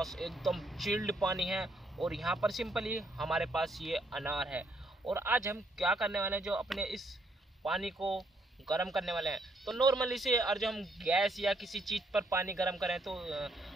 पास एकदम चिल्ड पानी है और यहाँ पर सिंपली हमारे पास ये अनार है। और आज हम क्या करने वाले हैं जो अपने इस पानी को गर्म करने वाले हैं? तो नॉर्मली से और जो हम गैस या किसी चीज़ पर पानी गर्म करें तो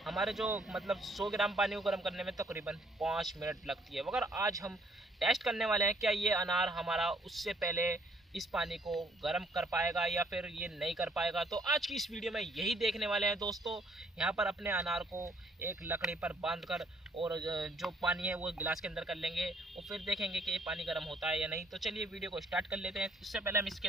हमारे जो मतलब 100 ग्राम पानी को गर्म करने में तकरीबन तो पाँच मिनट लगती है। मगर आज हम टेस्ट करने वाले हैं क्या ये अनार हमारा उससे पहले इस पानी को गर्म कर पाएगा या फिर ये नहीं कर पाएगा। तो आज की इस वीडियो में यही देखने वाले हैं दोस्तों। यहाँ पर अपने अनार को एक लकड़ी पर बाँध कर और जो पानी है वो गिलास के अंदर कर लेंगे और फिर देखेंगे कि ये पानी गर्म होता है या नहीं। तो चलिए वीडियो को स्टार्ट कर लेते हैं। इससे पहले हम इसके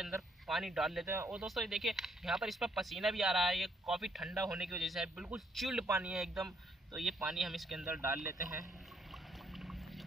अंदर पानी डाल लेते हैं। और दोस्तों, ये देखिए, यहाँ पर इस पर पसीना भी आ रहा है। ये काफ़ी ठंडा होने की वजह से बिल्कुल चिल्ड पानी है एकदम। तो ये पानी हम इसके अंदर डाल लेते हैं।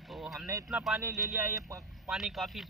तो हमने इतना पानी ले लिया ये पानी काफ़ी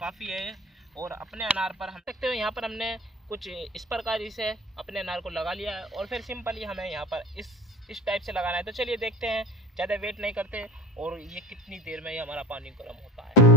काफ़ी है। और अपने अनार पर हम सकते हो, यहाँ पर हमने कुछ इस प्रकार इसे अपने अनार को लगा लिया है और फिर सिंपली हमें यहाँ पर इस इस टाइप से लगाना है। तो चलिए देखते हैं, ज़्यादा वेट नहीं करते और ये कितनी देर में ये हमारा पानी गर्म होता है।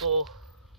तो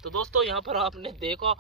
तो दोस्तों, यहाँ पर आपने देखा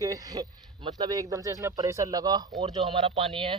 कि मतलब एकदम से इसमें प्रेशर लगा और जो हमारा पानी है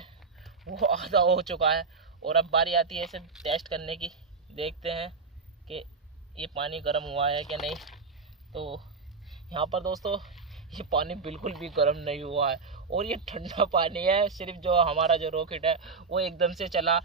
वो आधा हो चुका है और अब बारी आती है इसे टेस्ट करने की। देखते हैं कि ये पानी गर्म हुआ है कि नहीं। तो यहाँ पर दोस्तों ये पानी बिल्कुल भी गर्म नहीं हुआ है और ये ठंडा पानी है सिर्फ़ जो हमारा जो रॉकेट है वो एकदम से चला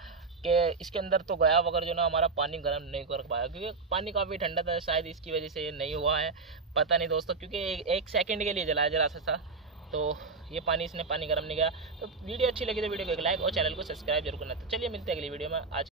कि इसके अंदर तो गया वगैरह जो ना हमारा पानी गर्म नहीं कर पाया। क्योंकि पानी काफ़ी ठंडा था शायद इसकी वजह से ये नहीं हुआ है। पता नहीं दोस्तों क्योंकि एक, एक सेकंड के लिए जलाया जला सा था। तो ये पानी, इसने पानी गर्म नहीं गया तो वीडियो अच्छी लगी तो वीडियो को एक लाइक और चैनल को सब्सक्राइब ज़रूर करना। तो चलिए मिलते हैं अगली वीडियो में। आज